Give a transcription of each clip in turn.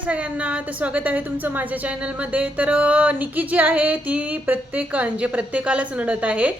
सगळ्यांना. तर स्वागत आहे तुमचं माझ्या चॅनलमध्ये. तर निकी जी आहे ती प्रत्येक म्हणजे प्रत्येकालाच नडत आहे.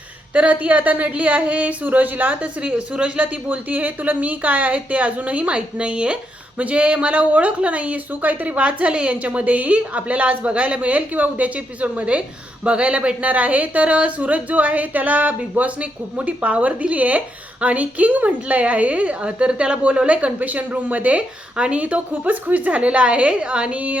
तर ती आता नडली आहे सूरजला. तर श्री सूरजला ती बोलती आहे तुला मी काय आहे ते अजूनही माहीत नाहीये. म्हणजे मला ओळखलं नाही तू काहीतरी वाद झाले यांच्यामध्येही. आपल्याला आज बघायला मिळेल किंवा उद्याच्या एपिसोडमध्ये बघायला भेटणार आहे. तर सूरज जो आहे त्याला बिग बॉसने खूप मोठी पॉवर दिली आहे. आणि किंग म्हटलंय आहे. तर त्याला बोलवलंय कन्फेशन रूममध्ये आणि तो खूपच खुश झालेला आहे. आणि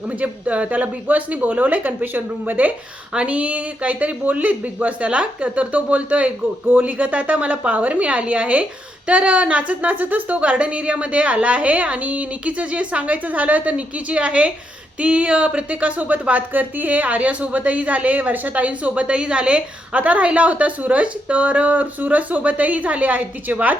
म्हणजे त्याला बिग बॉसनी बोलवलंय कन्फेशन रूममध्ये आणि काहीतरी बोललीत बिग बॉस त्याला. तर तो बोलतोय "गो- गोलीगत आता मला पॉवर मिळाली आहे. तर नाचत नाचतच तो गार्डन एरियामध्ये आला आहे. आणि निकीचं जे सांगायचं झालं तर निकी जी आहे ती प्रत्येकासोबत वाद करती हे आर्यासोबतही झाले वर्षाताईंसोबतही झाले. आता राहिला होता सूरज तर सूरजसोबतही झाले आहेत तिचे वाद.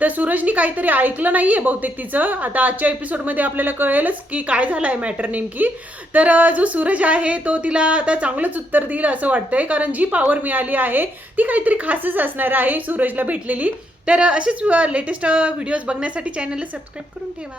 तर सूरजनी काहीतरी ऐकलं नाहीये बहुतेक तिचं. आता आजच्या एपिसोडमध्ये आपल्याला कळेलच की काय झालंय मॅटर नेमकी. तर जो सूरज आहे तो तिला आता चांगलंच उत्तर देईल असं वाटतंय. कारण जी पॉवर मिळाली आहे ती काहीतरी खासच असणार आहे सूरजला भेटलेली. तर असेच लेटेस्ट व्हिडिओज बघण्यासाठी चॅनलला सबस्क्राईब करून ठेवा.